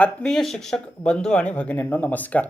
आत्मीय शिक्षक बंधू आणि भगिनींनो नमस्कार.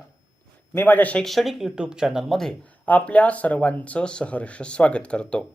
मी माझ्या शैक्षणिक यूट्यूब चॅनलमध्ये आपल्या सर्वांचं सहर्ष स्वागत करतो.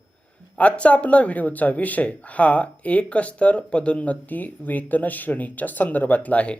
आजचा आपला व्हिडिओचा विषय हा एकस्तर पदोन्नती वेतन श्रेणीच्या संदर्भातला आहे.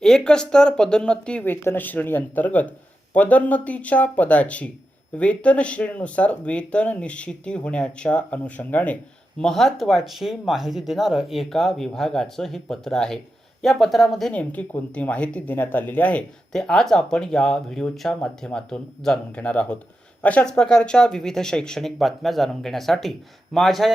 एकस्तर पदोन्नती वेतन श्रेणी अंतर्गत पदोन्नतीच्या पदाची वेतन श्रेणीनुसार वेतन निश्चिती होण्याच्या अनुषंगाने महत्त्वाची माहिती देणारं एका विभागाचं हे पत्र आहे. या पत्रामध्ये नेमकी कोणती माहिती देण्यात आलेली आहे ते आज आपण या व्हिडिओच्या माध्यमातून जाणून घेणार आहोत. अशाच प्रकारच्या विविध शैक्षणिक बातम्या जाणून घेण्यासाठी माझ्या या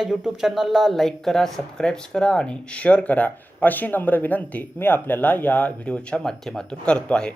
यूट्यूब चॅनलला लाईक करा सबस्क्राईब्स करा आणि शेअर करा अशी नम्र विनंती मी आपल्याला या व्हिडिओच्या माध्यमातून करतो आहे.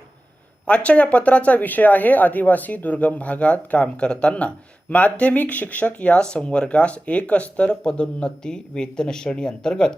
आजच्या या पत्राचा विषय आहे आदिवासी दुर्गम भागात काम करताना माध्यमिक शिक्षक या संवर्गास एकस्तर पदोन्नती वेतन श्रेणी अंतर्गत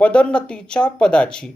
पदोन्नतीच्या पदाची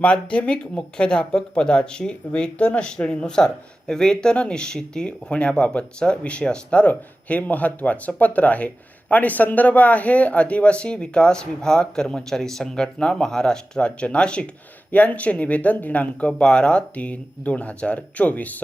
माध्यमिक मुख्याध्यापक पदाची वेतन श्रेणीनुसार वेतन निश्चिती होण्याबाबतचा विषय असणारं हे महत्त्वाचं पत्र आहे. आणि संदर्भ आहे आदिवासी विकास विभाग कर्मचारी संघटना महाराष्ट्र राज्य नाशिक यांचे निवेदन दिनांक बारा तीन दोन हजार चोवीस.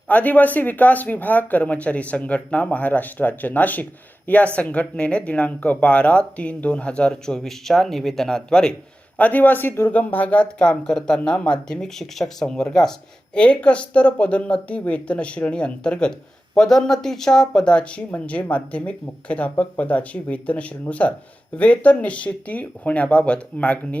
आदिवासी विकास विभाग कर्मचारी संघटना महाराष्ट्र राज्य नाशिक या संघटनेने दिनांक बारा तीन दोन हजार चोवीसच्या निवेदनाद्वारे आदिवासी दुर्गम भागात काम करताना माध्यमिक शिक्षक संवर्गास एक स्तर पदोन्नती वेतन श्रेणी अंतर्गत पदोन्नतीच्या पदाची म्हणजे माध्यमिक मुख्याध्यापक पदाची वेतन श्रेणीनुसार वेतन निश्चिती होण्याबाबत मागणी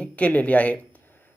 केलेली आहे.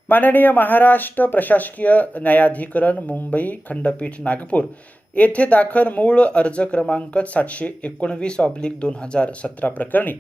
माननीय महाराष्ट्र प्रशासकीय न्यायाधिकरण मुंबई खंडपीठ नागपूर येथे दाखल मूळ अर्ज क्रमांक सातशे एकोणवीस ऑब्लिक दोन हजार सतरा प्रकरणी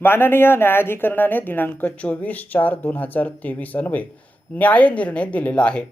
माननीय न्यायाधिकरणाने दिनांक चोवीस चार दोन हजार तेवीस अन्वये न्याय निर्णय दिलेला आहे.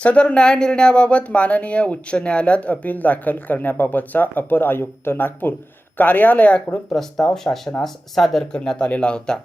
सदर न्याय निर्णयाबाबत माननीय उच्च न्यायालयात अपील दाखल करण्याबाबतचा अपर आयुक्त नागपूर कार्यालयाकडून प्रस्ताव शासनास सादर करण्यात आलेला होता.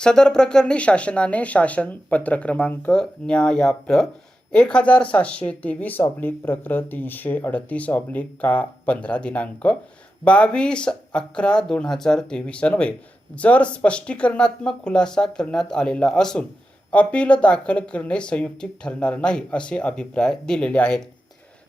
सदर प्रकरणी शासनाने शासन पत्र क्रमांक न्यायाप्र एक हजार सातशे तेवीस ऑब्लिक प्रक्र तीनशे अडतीस ऑब्लिक का पंधरा दिनांक बावीस अकरा दोन हजार तेवीस अन्वये जर स्पष्टीकरणात्मक खुलासा करण्यात आलेला असून अपील दाखल करणे संयुक्तिक ठरणार नाही असे अभिप्राय दिलेले आहेत.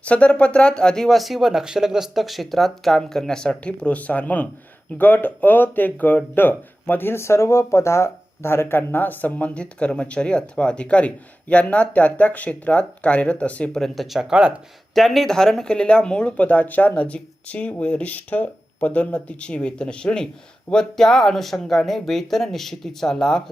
सदर पत्रात आदिवासी व नक्षलग्रस्त क्षेत्रात काम करण्यासाठी प्रोत्साहन म्हणून गट अ ते गट ड मधील सर्व पदाधारकांना संबंधित कर्मचारी अथवा अधिकारी यांना त्या त्या क्षेत्रात कार्यरत असेपर्यंतच्या काळात त्यांनी धारण केलेल्या मूळ पदाच्या नजीकची वरिष्ठ पदोन्नतीची वेतन श्रेणी व त्या अनुषंगाने वेतन निश्चितीचा लाभ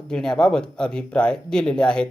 देण्याबाबत अभिप्राय दिलेले आहेत.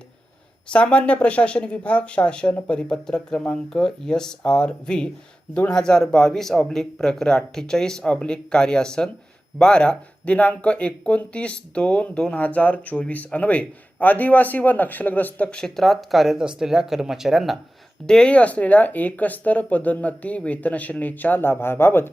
सामान्य प्रशासन विभाग शासन परिपत्रक क्रमांक एस आर व्ही दोन हजार बावीस ऑब्लिक प्रकर अठ्ठेचाळीस ऑब्लिक कार्यासन बारा दिनांक एकोणतीस दोन दोन हजार चोवीस अन्वये आदिवासी व नक्षलग्रस्त क्षेत्रात कार्यरत असलेल्या कर्मचाऱ्यांना देय असलेल्या एकस्तर पदोन्नती वेतन श्रेणीच्या लाभाबाबत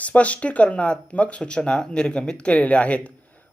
स्पष्टीकरणात्मक सूचना निर्गमित केलेल्या आहेत.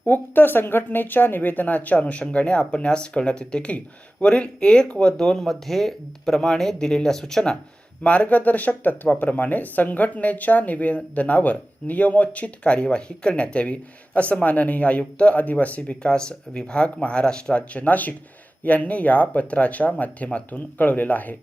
उक्त संघटनेच्या निवेदनाच्या अनुषंगाने आपणास कळण्यात येते की वरील एक व दोन मध्ये प्रमाणे दिलेल्या सूचना मार्गदर्शक तत्वाप्रमाणे संघटनेच्या निवेदनावर नियमोचित कार्यवाही करण्यात यावी असं माननीय आयुक्त आदिवासी विकास विभाग महाराष्ट्र राज्य नाशिक यांनी या पत्राच्या माध्यमातून कळवलेलं आहे.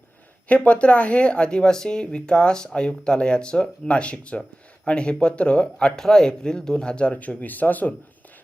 हे पत्र आहे आदिवासी विकास आयुक्तालयाचं नाशिकचं. आणि हे पत्र अठरा एप्रिल दोन हजार चोवीसचं असून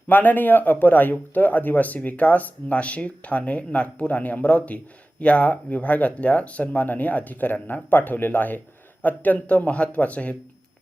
माननीय अपर आयुक्त आदिवासी विकास नाशिक ठाणे नागपूर आणि अमरावती या विभागातल्या सन्माननीय अधिकाऱ्यांना पाठवलेलं आहे. अत्यंत महत्त्वाचं हे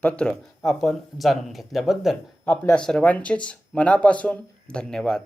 पत्र आपण जाणून घेतल्याबद्दल आपल्या सर्वांचेच मनापासून धन्यवाद.